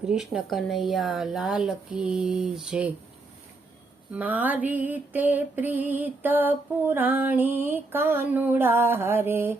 કૃષ્ણ કનૈયા, લાલ કી જય. મારી તે પ્રીત પુરાણી કાનુડા હરે.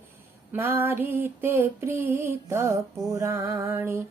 મારી તે પ્રીત પુરાણી,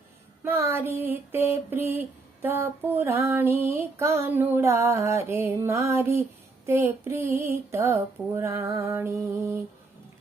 મારી તે પ્રીત પુરાણી કાનુડા હરે. મારી તે પ્રીત પુરાણી,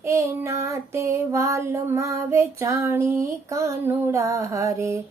એના તે વાલમાં વેચાણી કાનુડા હરે.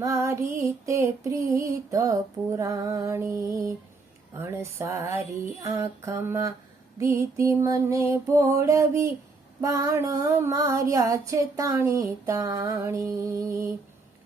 મારી તે પ્રીત પુરાણી. અણસારી આંખમાં દીદી મને ભોળવી, બાણ માર્યા છે તાણી તાણી.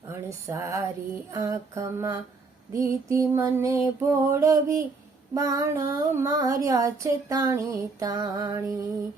અણસારી આંખમાં દીદી મને ભોળવી, બાણ માર્યા છે તાણી તાણી.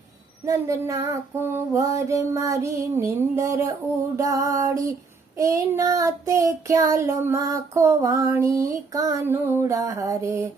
નંદના કુંવર મારી નિંદર ઉડાડી એના તે ખ્યાલમાં ખોવાણી કાનુડા હરે,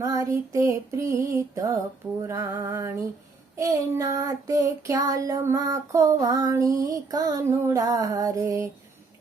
મારી તે પ્રીત પુરાણી. એના તે ખ્યાલમાં ખોવાણી કાનુડા હરે,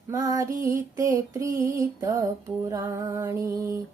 મારી તે પ્રીત પુરાણી.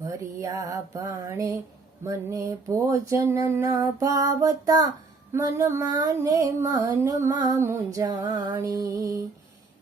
ભર્યા ભાણે મને ભોજન ન ભાવતા મનમાં ને મનમાં મૂંઝાણી.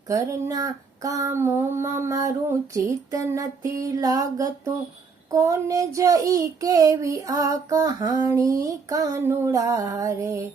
ઘરના કામોમાં મારું ચિત્ત નથી લાગતું. કોને જઈ કેવી આ કહાણી કાનુડા રે?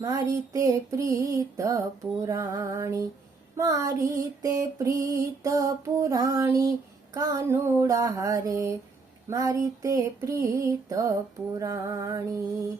મારી તે પ્રીત પુરાણી, મારી તે પ્રીત પુરાણી કાનુડા રે. મારી તે પ્રીત પુરાણી,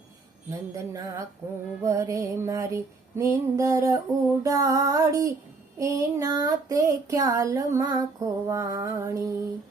નંદના કુંવરે મારી નિંદર ઉડાડી. એના તે ખ્યાલમાં ખોવાણી.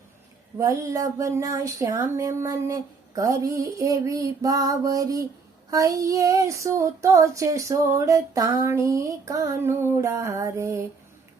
વલ્લભના શ્યામે મને કરી એવી બાવરી. હૈયે સૂતો છે સોળ તાણી કાનુડા રે?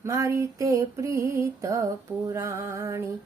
મારી તે પ્રીત પુરાણી.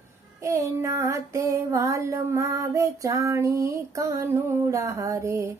એના તે વાલમાં વેચાણી કાનુડા રે.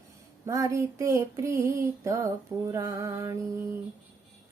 મારી તે પ્રીત પુરાણી.